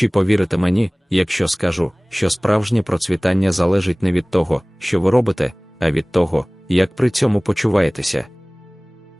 Чи повірите мені, якщо скажу, що справжнє процвітання залежить не від того, що ви робите, а від того, як при цьому почуваєтеся?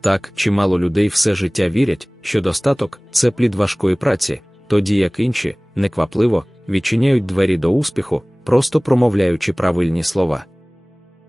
Так, чимало людей все життя вірять, що достаток це плід важкої праці, тоді як інші, неквапливо, відчиняють двері до успіху, просто промовляючи правильні слова.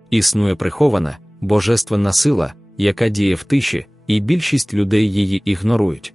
Існує прихована, божественна сила, яка діє в тиші, і більшість людей її ігнорують.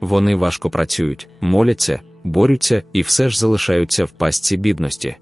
Вони важко працюють, моляться, борються і все ж залишаються в пастці бідності.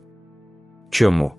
Чому?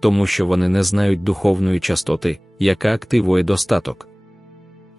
Тому що вони не знають духовної частоти, яка активує достаток.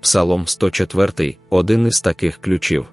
Псалом 104 один із таких ключів.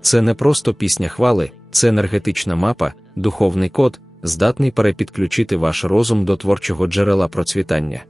Це не просто пісня хвали, це енергетична мапа, духовний код, здатний перепідключити ваш розум до творчого джерела процвітання.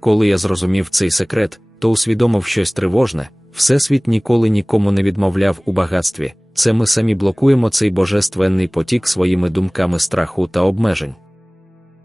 Коли я зрозумів цей секрет, то усвідомив щось тривожне, Всесвіт ніколи нікому не відмовляв у багатстві, це ми самі блокуємо цей божественний потік своїми думками страху та обмежень.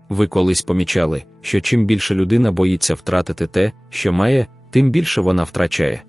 Ви колись помічали, що чим більше людина боїться втратити те, що має, тим більше вона втрачає.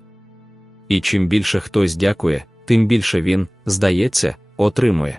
І чим більше хтось дякує, тим більше він, здається, отримує.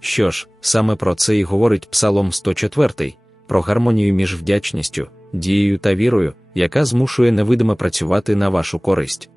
Що ж, саме про це і говорить Псалом 104, про гармонію між вдячністю, дією та вірою, яка змушує невидимо працювати на вашу користь.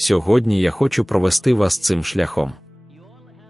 Сьогодні я хочу провести вас цим шляхом.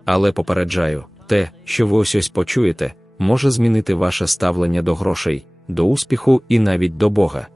Але попереджаю, те, що ви ось ось почуєте, може змінити ваше ставлення до грошей, до успіху і навіть до Бога.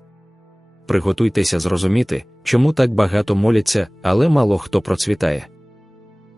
Приготуйтеся зрозуміти, чому так багато моляться, але мало хто процвітає.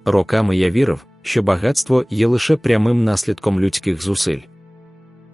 Роками я вірив, що багатство є лише прямим наслідком людських зусиль.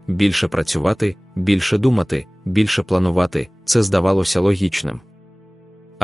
Більше працювати, більше думати, більше планувати це здавалося логічним.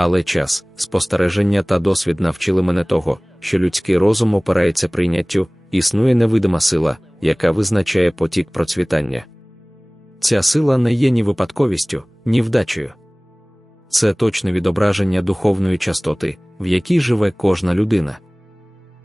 Але час, спостереження та досвід навчили мене того, що людський розум опирається прийняттю, існує невидима сила, яка визначає потік процвітання. Ця сила не є ні випадковістю, ні вдачею. Це точне відображення духовної частоти, в якій живе кожна людина.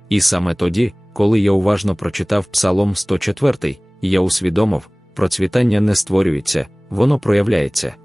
І саме тоді, коли я уважно прочитав Псалом 104, я усвідомив, процвітання не створюється, воно проявляється.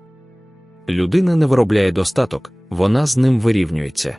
Людина не виробляє достаток, вона з ним вирівнюється.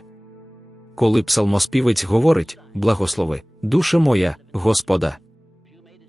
Коли псалмоспівець говорить, благослови, душа моя, Господа.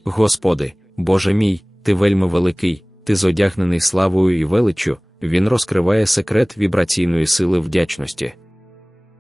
Господи, Боже мій, ти вельми великий, ти зодягнений славою і величчю, він розкриває секрет вібраційної сили вдячності.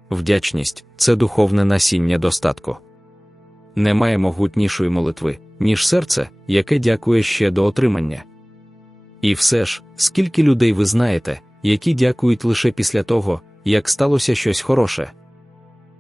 Вдячність це духовне насіння достатку. Немає могутнішої молитви, ніж серце, яке дякує ще до отримання. І все ж, скільки людей ви знаєте, які дякують лише після того, як сталося щось хороше.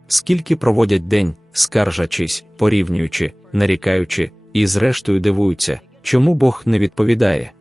Скільки проводять день, скаржачись, порівнюючи, нарікаючи, і зрештою дивуються, чому Бог не відповідає.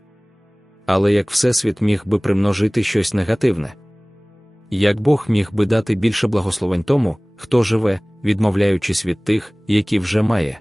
Але як Всесвіт міг би примножити щось негативне? Як Бог міг би дати більше благословень тому, хто живе, відмовляючись від тих, які вже має?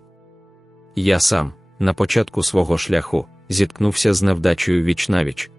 Я сам, на початку свого шляху, зіткнувся з невдачею віч-навіч.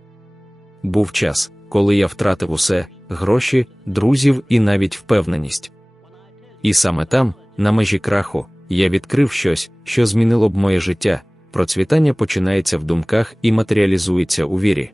Був час, коли я втратив усе, гроші, друзів і навіть впевненість. І саме там, на межі краху, я відкрив щось, що змінило б моє життя. Процвітання починається в думках і матеріалізується у вірі.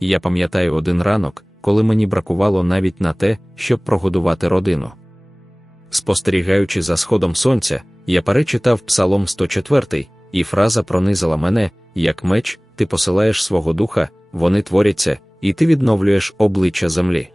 Я пам'ятаю один ранок, коли мені бракувало навіть на те, щоб прогодувати родину. Спостерігаючи за сходом сонця, я перечитав Псалом 104, і фраза пронизала мене, як меч, ти посилаєш свого духа, вони творяться, і ти відновлюєш обличчя землі.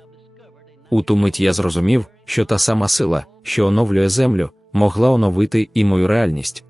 У ту мить я зрозумів, що та сама сила, що оновлює землю, могла оновити і мою реальність.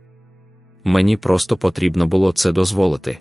Мені просто потрібно було це дозволити.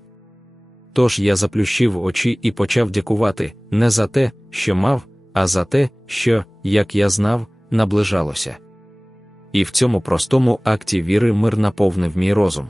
Тож я заплющив очі і почав дякувати не за те, що мав, а за те, що, як я знав, наближалося. І в цьому простому акті віри мир наповнив мій розум.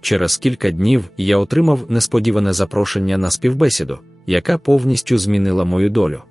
Через кілька днів я отримав несподіване запрошення на співбесіду, яка повністю змінила мою долю.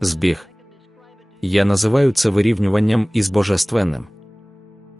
Збіг. Я називаю це вирівнюванням із божественним.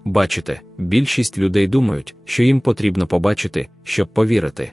Бачите, більшість людей думають, що їм потрібно побачити, щоб повірити.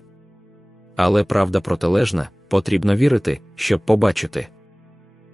Але правда протилежна, потрібно вірити, щоб побачити.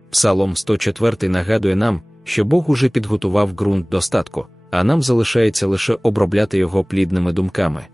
Псалом 104 нагадує нам, що Бог уже підготував ґрунт достатку, а нам залишається лише обробляти його плідними думками.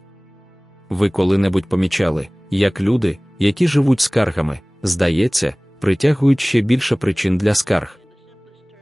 Ви коли-небудь помічали, як люди, які живуть скаргами, здається, притягують ще більше причин для скарг.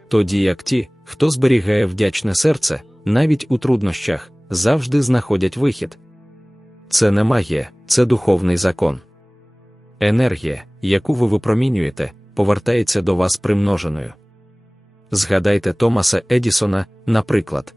тоді як ті, хто зберігає вдячне серце, навіть у труднощах, завжди знаходять вихід. Це не магія, це духовний закон. Енергія, яку ви випромінюєте, повертається до вас примноженою. Згадайте Томаса Едісона, наприклад,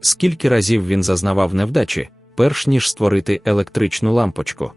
скільки разів він зазнавав невдачі, перш ніж створити електричну лампочку.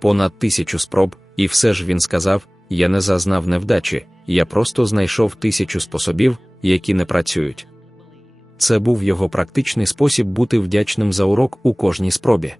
Понад тисячу спроб, і все ж він сказав: Я не зазнав невдачі, я просто знайшов тисячу способів, які не працюють. Це був його практичний спосіб бути вдячним за урок у кожній спробі.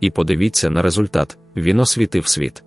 І подивіться на результат він освітив світ.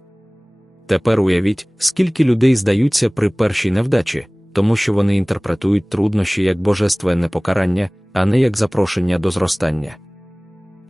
Тепер уявіть, скільки людей здаються при першій невдачі, тому що вони інтерпретують труднощі як божественне покарання, а не як запрошення до зростання.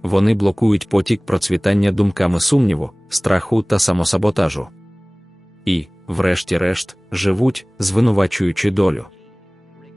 Вони блокують потік процвітання думками сумніву, страху та самосаботажу. І, врешті-решт, живуть, звинувачуючи долю.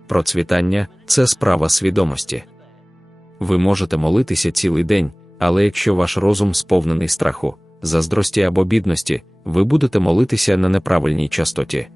Процвітання це справа свідомості. Ви можете молитися цілий день, але якщо ваш розум сповнений страху, заздрості або бідності, ви будете молитися на неправильній частоті.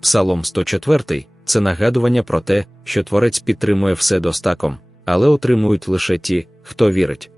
Псалом 104 це нагадування про те, що Творець підтримує все достаком, але отримують лише ті, хто вірить.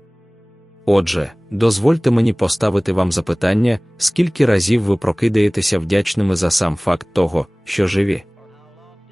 Отже, дозвольте мені поставити вам запитання, скільки разів ви прокидаєтеся вдячними за сам факт того, що живі.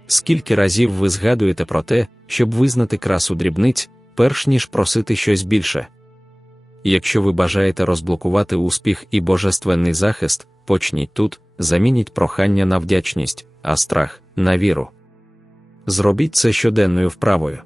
Скільки разів ви згадуєте про те, щоб визнати красу дрібниць, перш ніж просити щось більше? Якщо ви бажаєте розблокувати успіх і божественний захист, почніть тут, замініть прохання на вдячність, а страх на віру. Зробіть це щоденною вправою.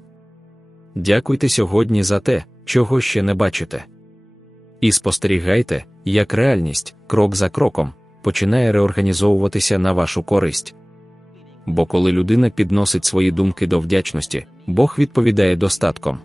Дякуйте сьогодні за те, чого ще не бачите. І спостерігайте, як реальність, крок за кроком, починає реорганізовуватися на вашу користь. Бо коли людина підносить свої думки до вдячності, Бог відповідає достатком.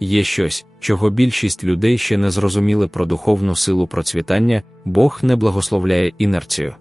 Є щось, чого більшість людей ще не зрозуміли про духовну силу процвітання, Бог не благословляє інерцію.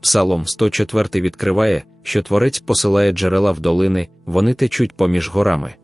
Псалом 104 відкриває, що творець посилає джерела в долини, вони течуть поміж горами.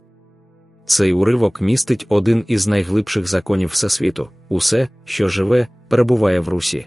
Цей уривок містить один із найглибших законів Всесвіту усе, що живе, перебуває в русі.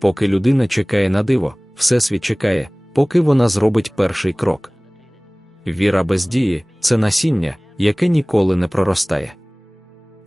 Поки людина чекає на диво, Всесвіт чекає, поки вона зробить перший крок. Віра без дії це насіння, яке ніколи не проростає.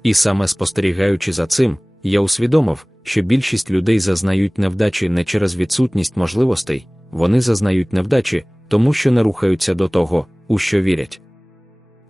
І саме спостерігаючи за цим, я усвідомив, що більшість людей зазнають невдачі не через відсутність можливостей, вони зазнають невдачі, тому що не рухаються до того, у що вірять.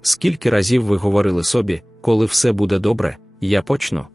Скільки разів ви говорили собі, коли все буде добре, я почну.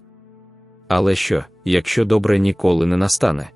Але що, якщо добре ніколи не настане?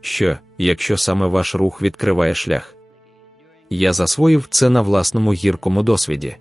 Що, якщо саме ваш рух відкриває шлях? Я засвоїв це на власному гіркому досвіді.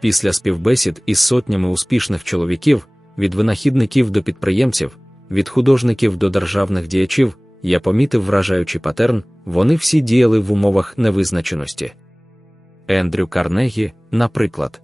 Після співбесід із сотнями успішних чоловіків, від винахідників до підприємців, від художників до державних діячів, я помітив вражаючий патерн, вони всі діяли в умовах невизначеності. Ендрю Карнегі, наприклад,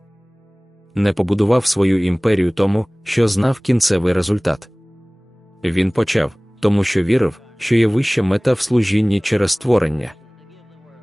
не побудував свою імперію тому, що знав кінцевий результат. Він почав, тому що вірив, що є вища мета в служінні через створення.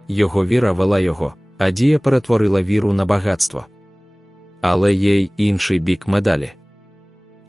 Його віра вела його, а дія перетворила віру на багатство. Але є й інший бік медалі.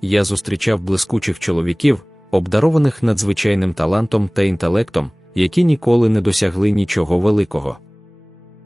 Я зустрічав блискучих чоловіків, обдарованих надзвичайним талантом та інтелектом, які ніколи не досягли нічого великого.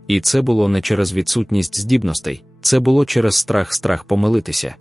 І це було не через відсутність здібностей, це було через страх страх помилитися,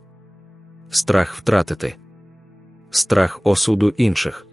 страх втратити, страх осуду інших.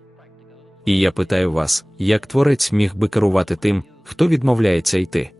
І я питаю вас, як творець міг би керувати тим, хто відмовляється йти.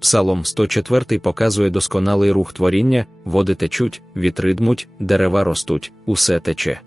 Псалом 104 показує досконалий рух творіння, води течуть, вітри дмуть, дерева ростуть, усе тече.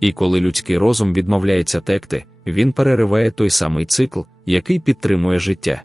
І коли людський розум відмовляється текти, він перериває той самий цикл, який підтримує життя.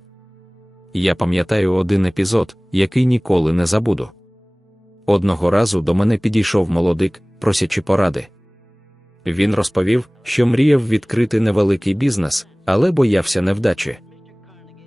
Я пам'ятаю один епізод, який ніколи не забуду. Одного разу до мене підійшов молодик, просячи поради. Він розповів, що мріяв відкрити невеликий бізнес, але боявся невдачі.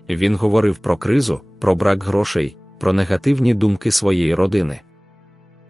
Він говорив про кризу, про брак грошей, про негативні думки своєї родини.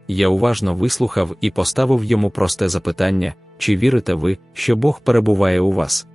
Я уважно вислухав і поставив йому просте запитання, чи вірите ви, що Бог перебуває у вас?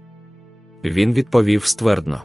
Він відповів ствердно.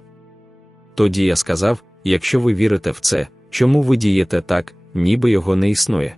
Тоді я сказав: якщо ви вірите в це, чому ви дієте так, ніби його не існує?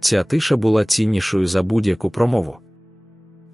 Ця тиша була ціннішою за будь-яку промову.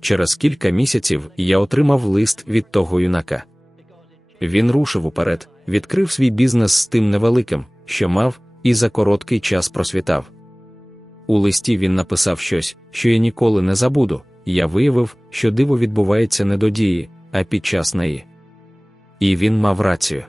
Через кілька місяців я отримав лист від того юнака. Він рушив уперед, відкрив свій бізнес з тим невеликим, що мав, і за короткий час просвітав. У листі він написав щось, що я ніколи не забуду. Я виявив, що диво відбувається не до дії, а під час неї. І він мав рацію.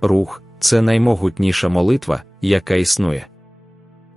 Рух це наймогутніша молитва, яка існує.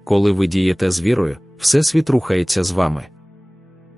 Коли ви дієте з вірою, Всесвіт рухається з вами.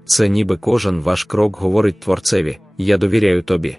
Це ніби кожен ваш крок говорить Творцеві Я довіряю тобі.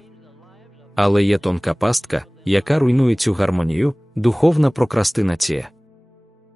Але є тонка пастка, яка руйнує цю гармонію, духовна прокрастинація.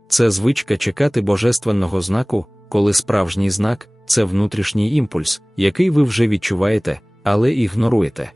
Це звичка чекати божественного знаку, коли справжній знак це внутрішній імпульс, який ви вже відчуваєте, але ігноруєте.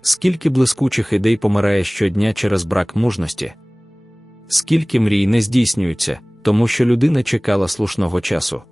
Скільки блискучих ідей помирає щодня через брак мужності, скільки мрій не здійснюються, тому що людина чекала слушного часу.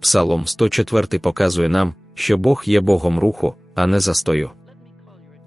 Псалом 104 показує нам, що Бог є Богом руху, а не застою.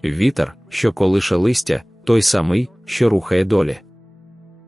Вітер, що колише листя, той самий, що рухає долі.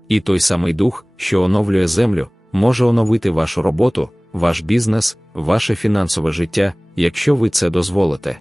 І той самий дух, що оновлює землю, може оновити вашу роботу, ваш бізнес, ваше фінансове життя, якщо ви це дозволите.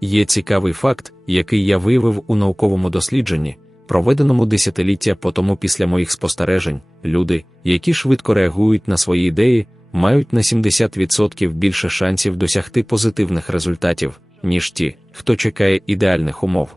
Є цікавий факт, який я виявив у науковому дослідженні, проведеному десятиліття по тому після моїх спостережень, люди, які швидко реагують на свої ідеї, мають на 70% більше шансів досягти позитивних результатів, ніж ті, хто чекає ідеальних умов.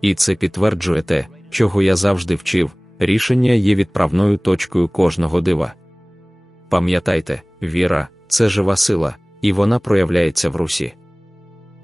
І це підтверджує те, чого я завжди вчив, рішення є відправною точкою кожного дива. Пам'ятайте, віра це жива сила, і вона проявляється в русі.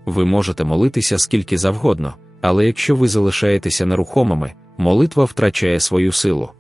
Ви можете молитися скільки завгодно, але якщо ви залишаєтеся нерухомими, молитва втрачає свою силу.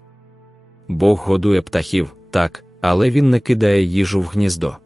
Бог годує птахів, так, але Він не кидає їжу в гніздо.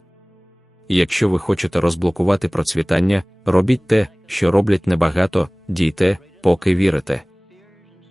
Якщо ви хочете розблокувати процвітання, робіть те, що роблять небагато, дійте, поки вірите.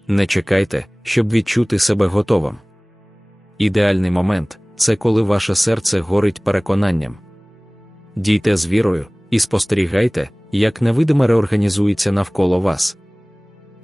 Не чекайте, щоб відчути себе готовим. Ідеальний момент це коли ваше серце горить переконанням. Дійте з вірою і спостерігайте, як невидиме реорганізується навколо вас.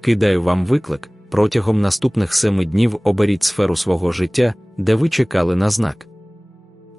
Кидаю вам виклик протягом наступних семи днів оберіть сферу свого життя, де ви чекали на знак.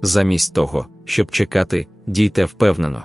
Замість того, щоб чекати, дійте впевнено.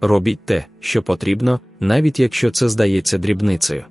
Робіть те, що потрібно, навіть якщо це здається дрібницею.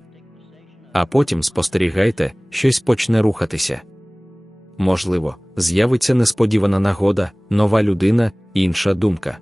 А потім спостерігайте, щось почне рухатися. Можливо, з'явиться несподівана нагода, нова людина, інша думка.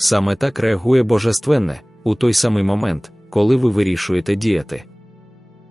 Саме так реагує Божественне у той самий момент, коли ви вирішуєте діяти.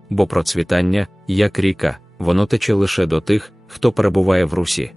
Бо процвітання, як ріка, воно тече лише до тих, хто перебуває в русі.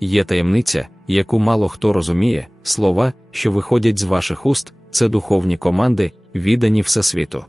Є таємниця, яку мало хто розуміє, слова, що виходять з ваших уст, це духовні команди, віддані всесвіту.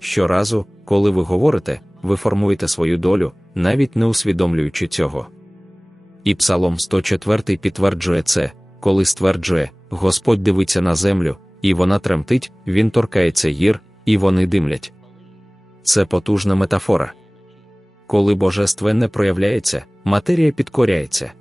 Щоразу, коли ви говорите, ви формуєте свою долю, навіть не усвідомлюючи цього. І Псалом 104 підтверджує це, коли стверджує, Господь дивиться на землю, і вона тремтить, він торкається гір, і вони димлять. Це потужна метафора. Коли божественне проявляється, матерія підкоряється.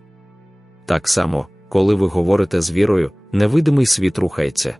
Так само, коли ви говорите з вірою, невидимий світ рухається.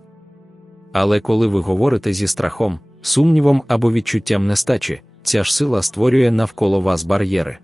Але коли ви говорите зі страхом, сумнівом або відчуттям нестачі, ця ж сила створює навколо вас бар'єри.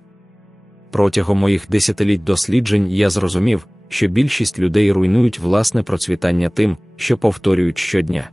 Протягом моїх десятиліть досліджень я зрозумів, що більшість людей руйнують власне процвітання тим, що повторюють щодня.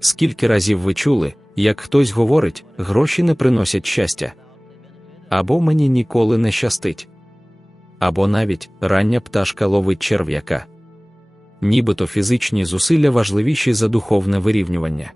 Скільки разів ви чули, як хтось говорить, гроші не приносять щастя. Або мені ніколи не щастить. Або навіть рання пташка ловить черв'яка. Нібито фізичні зусилля важливіші за духовне вирівнювання.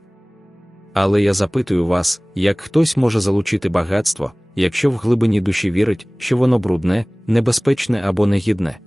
Але я запитую вас, як хтось може залучити багатство, якщо в глибині душі вірить, що воно брудне, небезпечне або негідне.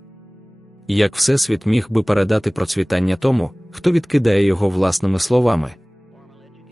Як Всесвіт міг би передати процвітання тому, хто відкидає його власними словами.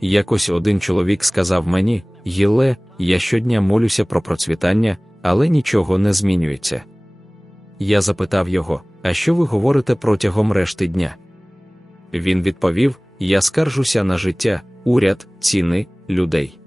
Якось один чоловік сказав мені, Єле, я щодня молюся про процвітання, але нічого не змінюється. Я запитав його, а що ви говорите протягом решти дня? Він відповів: Я скаржуся на життя, уряд, ціни, людей.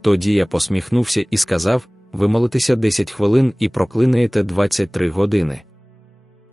Тоді я посміхнувся і сказав: ви молитеся 10 хвилин і проклинаєте 23 години.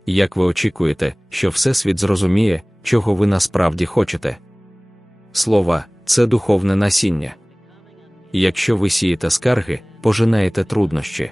Як ви очікуєте, що Всесвіт зрозуміє, чого ви насправді хочете? Слова це духовне насіння. Якщо ви сієте скарги, пожинаєте труднощі.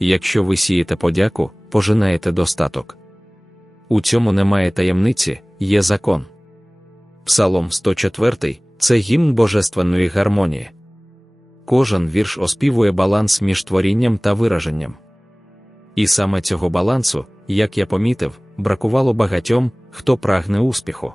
Якщо ви сієте подяку, пожинаєте достаток. У цьому немає таємниці, є закон. Псалом 104 це гімн божественної гармонії. Кожен вірш оспівує баланс між творінням та вираженням. І саме цього балансу, як я помітив, бракувало багатьом, хто прагне успіху.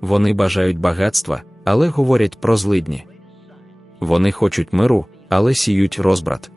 Вони бажають багатства, але говорять про злидні. Вони хочуть миру, але сіють розбрат.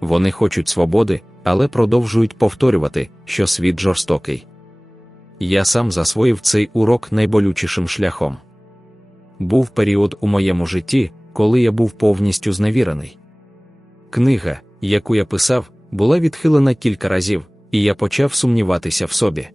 Вони хочуть свободи, але продовжують повторювати, що світ жорстокий. Я сам засвоїв цей урок найболючішим шляхом. Був період у моєму житті, коли я був повністю зневірений. Книга, яку я писав, була відхилена кілька разів, і я почав сумніватися в собі.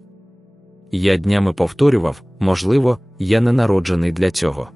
Я днями повторював, можливо, я не народжений для цього.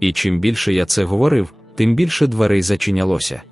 І чим більше я це говорив, тим більше дверей зачинялося.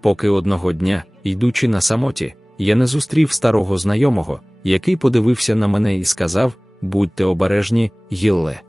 Поки одного дня, йдучи на самоті, я не зустрів старого знайомого, який подивився на мене і сказав: Будьте обережні, гілле.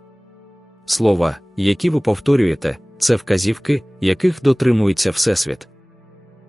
Слова, які ви повторюєте, це вказівки, яких дотримується Всесвіт.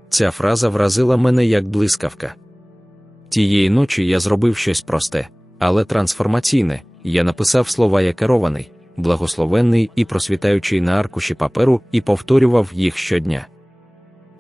Ця фраза вразила мене як блискавка. Тієї ночі я зробив щось просте, але трансформаційне, я написав слова я керований, благословенний і просвітаючий на аркуші паперу і повторював їх щодня.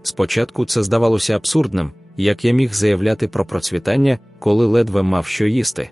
Спочатку це здавалося абсурдним, як я міг заявляти про процвітання, коли ледве мав що їсти.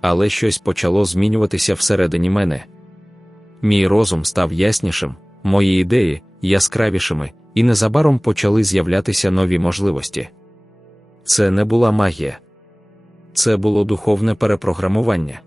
Але щось почало змінюватися всередині мене. Мій розум став яснішим, мої ідеї яскравішими, і незабаром почали з'являтися нові можливості. Це не була магія, це було духовне перепрограмування.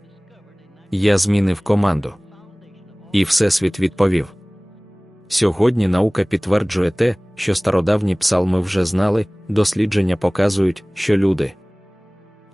Я змінив команду. І Всесвіт відповів. Сьогодні наука підтверджує те, що стародавні псалми вже знали, дослідження показують, що люди,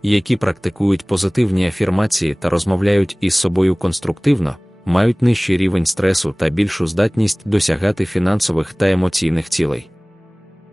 які практикують позитивні афірмації та розмовляють із собою конструктивно, мають нижчий рівень стресу та більшу здатність досягати фінансових та емоційних цілей.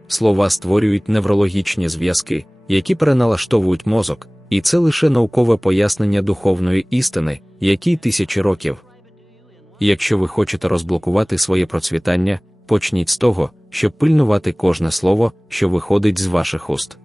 Слова створюють неврологічні зв'язки, які переналаштовують мозок, і це лише наукове пояснення духовної істини, якій тисячі років. Якщо ви хочете розблокувати своє процвітання, почніть з того, щоб пильнувати кожне слово, що виходить з ваших уст.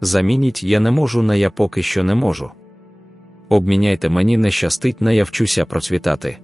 Замініть я не можу на я поки що не можу. Обміняйте мені не щастить на я вчуся процвітати.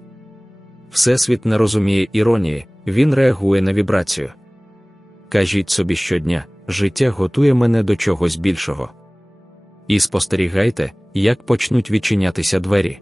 Всесвіт не розуміє іронії, він реагує на вібрацію. Кажіть собі щодня, життя готує мене до чогось більшого. І спостерігайте, як почнуть відчинятися двері.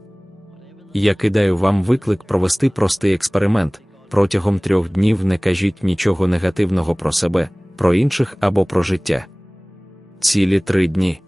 Я кидаю вам виклик провести простий експеримент. Протягом трьох днів не кажіть нічого негативного про себе, про інших або про життя. Цілі три дні.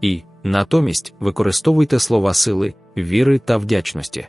І, натомість, використовуйте слова сили, віри та вдячності.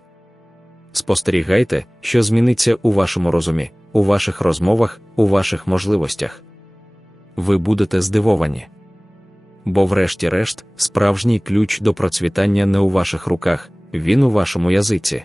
Спостерігайте, що зміниться у вашому розумі, у ваших розмовах, у ваших можливостях. Ви будете здивовані. Бо, врешті-решт, справжній ключ до процвітання не у ваших руках, він у вашому язиці.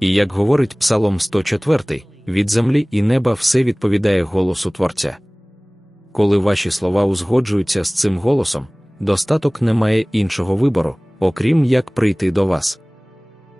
І як говорить Псалом 104, від землі і неба все відповідає голосу Творця. Коли ваші слова узгоджуються з цим голосом, достаток не має іншого вибору, окрім як прийти до вас.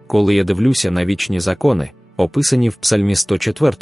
Коли я дивлюся на вічні закони, описані в Псальмі 104,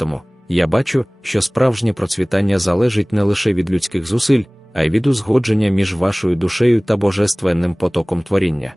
я бачу, що справжнє процвітання залежить не лише від людських зусиль, а й від узгодження між вашою душею та божественним потоком творіння.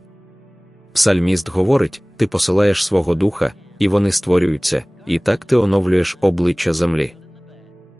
Псальміст говорить: ти посилаєш свого духа, і вони створюються, і так ти оновлюєш обличчя землі.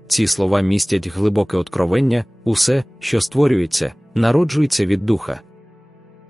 Ці слова містять глибоке откровення, усе, що створюється, народжується від духа.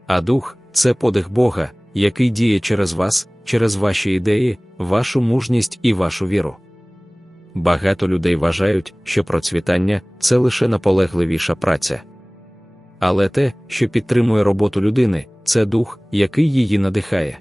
А дух це подих Бога, який діє через вас, через ваші ідеї, вашу мужність і вашу віру. Багато людей вважають, що процвітання це лише наполегливіша праця. Але те, що підтримує роботу людини, це дух, який її надихає.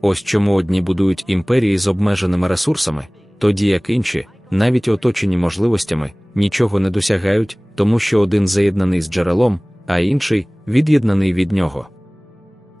Ось чому одні будують імперії з обмеженими ресурсами, тоді як інші, навіть оточені можливостями, нічого не досягають, тому що один заєднаний з джерелом, а інший від'єднаний від нього.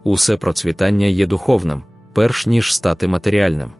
Усе процвітання є духовним, перш ніж стати матеріальним.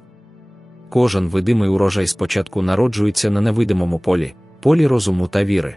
Кожен видимий урожай спочатку народжується на невидимому полі, полі розуму та віри.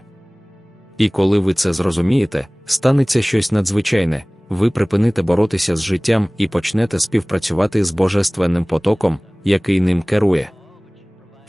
І коли ви це зрозумієте, станеться щось надзвичайне, ви припините боротися з життям і почнете співпрацювати з божественним потоком, який ним керує.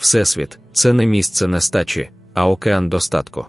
Всесвіт це не місце нестачі, а океан достатку.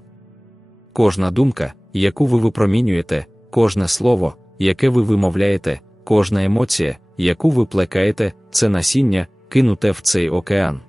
Кожна думка, яку ви випромінюєте, кожне слово, яке ви вимовляєте, кожна емоція, яку ви плекаєте, це насіння, кинуте в цей океан.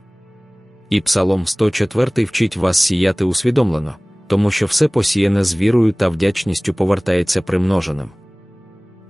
І Псалом 104 вчить вас сіяти усвідомлено, тому що все посіяне з вірою та вдячністю повертається примноженим.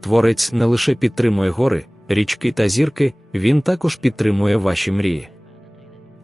Творець не лише підтримує гори, річки та зірки, він також підтримує ваші мрії.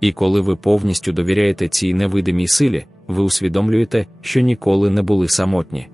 І коли ви повністю довіряєте цій невидимій силі, ви усвідомлюєте, що ніколи не були самотні.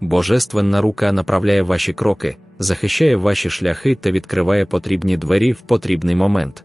Божественна рука направляє ваші кроки, захищає ваші шляхи та відкриває потрібні двері в потрібний момент.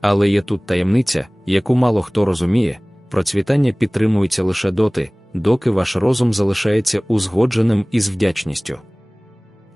Але є тут таємниця, яку мало хто розуміє, процвітання підтримується лише доти, доки ваш розум залишається узгодженим із вдячністю.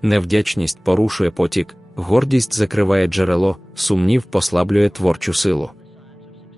Невдячність порушує потік, гордість закриває джерело, сумнів послаблює творчу силу.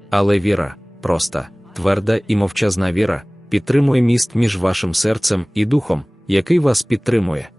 Але віра, проста, тверда і мовчазна віра, підтримує міст між вашим серцем і духом, який вас підтримує.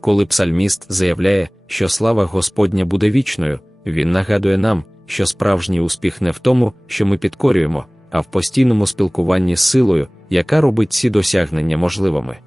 Коли псальміст заявляє, що слава Господня буде вічною, він нагадує нам, що справжній успіх не в тому, що ми підкорюємо, а в постійному спілкуванні з силою, яка робить ці досягнення можливими.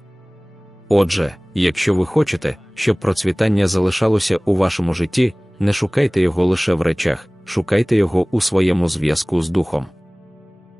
Отже, якщо ви хочете, щоб процвітання залишалося у вашому житті, не шукайте його лише в речах, шукайте його у своєму зв'язку з духом.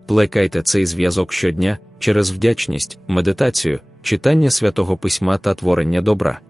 Плекайте цей зв'язок щодня через вдячність, медитацію, читання святого письма та творення добра.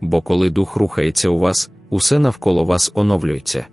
Бо коли дух рухається у вас, усе навколо вас оновлюється.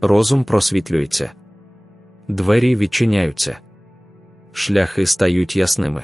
Розум просвітлюється, двері відчиняються, шляхи стають ясними.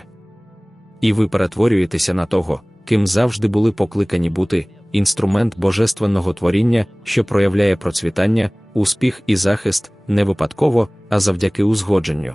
І ви перетворюєтеся на того, ким завжди були покликані бути, інструмент божественного творіння, що проявляє процвітання, успіх і захист не випадково, а завдяки узгодженню.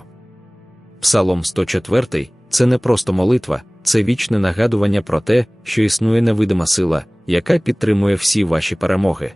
Псалом 104 це не просто молитва, це вічне нагадування про те, що існує невидима сила, яка підтримує всі ваші перемоги.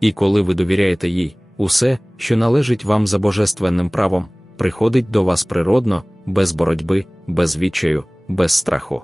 І коли ви довіряєте їй, усе, що належить вам за божественним правом, приходить до вас природно, без боротьби, без відчаю, без страху.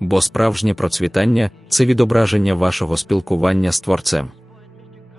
Бо справжнє процвітання це відображення вашого спілкування з Творцем.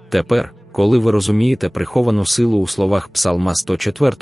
Тепер, коли ви розумієте приховану силу у словах Псалма 104,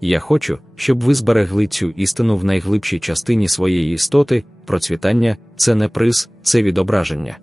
я хочу, щоб ви зберегли цю істину в найглибшій частині своєї істоти, процвітання це не приз, це відображення.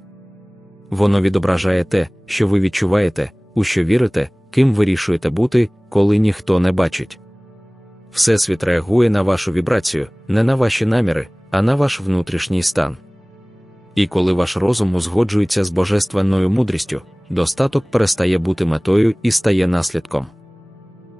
Воно відображає те, що ви відчуваєте, у що вірите, ким вирішуєте бути, коли ніхто не бачить. Всесвіт реагує на вашу вібрацію, не на ваші наміри, а на ваш внутрішній стан. І коли ваш розум узгоджується з божественною мудрістю, достаток перестає бути метою і стає наслідком.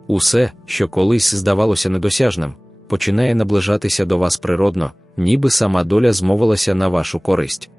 Усе, що колись здавалося недосяжним, починає наближатися до вас природно, ніби сама доля змовилася на вашу користь.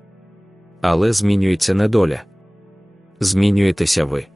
Але змінюється не доля. Змінюєтеся ви.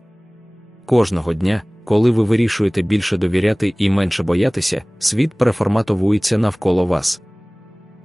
Кожного дня, коли ви вирішуєте більше довіряти і менше боятися, світ переформатовується навколо вас.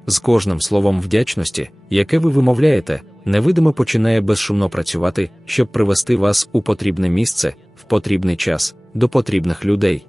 З кожним словом вдячності, яке ви вимовляєте, невидимо починає безшумно працювати, щоб привести вас у потрібне місце, в потрібний час, до потрібних людей.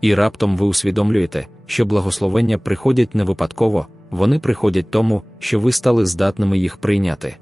І раптом ви усвідомлюєте, що благословення приходять не випадково, вони приходять тому, що ви стали здатними їх прийняти.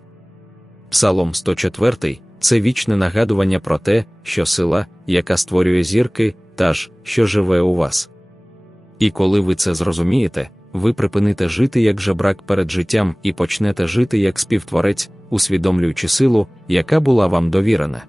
Псалом 104 це вічне нагадування про те, що сила, яка створює зірки, та ж, що живе у вас. І коли ви це зрозумієте, ви припините жити як жебрак перед життям і почнете жити як співтворець, усвідомлюючи силу, яка була вам довірена.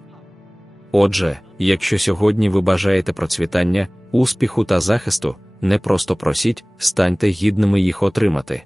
Отже, якщо сьогодні ви бажаєте процвітання, успіху та захисту, не просто просіть, станьте гідними їх отримати.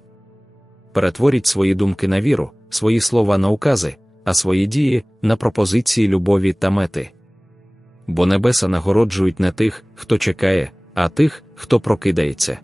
Перетворіть свої думки на віру, свої слова на укази, а свої дії на пропозиції любові та мети. Бо небеса нагороджують не тих, хто чекає, а тих, хто прокидається.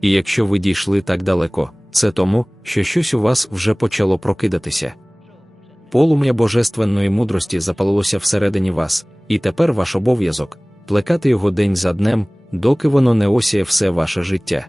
І якщо ви дійшли так далеко, це тому, що щось у вас вже почало прокидатися. Полум'я божественної мудрості запалилося всередині вас, і тепер ваш обов'язок плекати його день за днем, доки воно не осіє все ваше життя.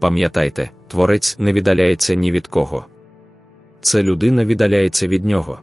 Пам'ятайте, творець не віддаляється ні від кого. Це людина віддаляється від нього.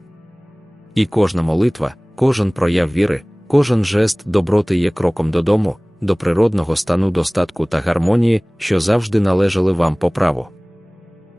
І кожна молитва, кожен прояв віри, кожен жест доброти є кроком додому, до природного стану достатку та гармонії, що завжди належали вам по праву.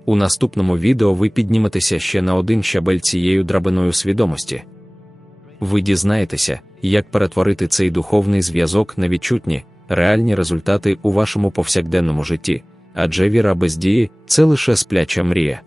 У наступному відео ви підніметеся ще на один щабель цією драбиною свідомості. Ви дізнаєтеся, як перетворити цей духовний зв'язок на відчутні, реальні результати у вашому повсякденному житті, адже віра без дії це лише спляча мрія.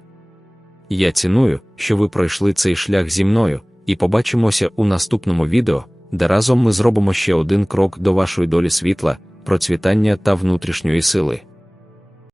Я ціную, що ви пройшли цей шлях зі мною, і побачимося у наступному відео, де разом ми зробимо ще один крок до вашої долі світла, процвітання та внутрішньої сили.